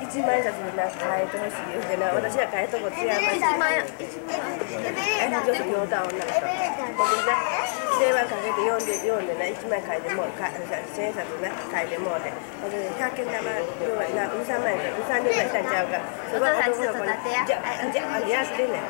一万円札でなん。か変えてほしい言うてな私は変えとこ違いますちょっと両端をなんか僕な電話かけて読んで読んでな一枚書いてもうか千円札な書いてもうてほんで百円玉要はな二三万円二三両ぐらいしたんちゃうかそこは男の子にじゃじゃあやってね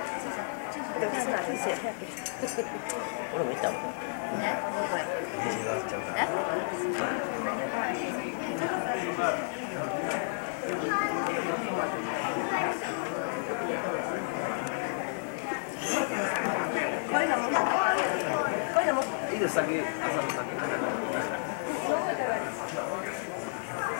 でも私100円俺も行ったもんで先朝のだ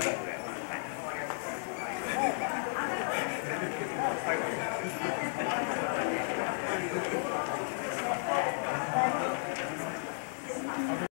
け。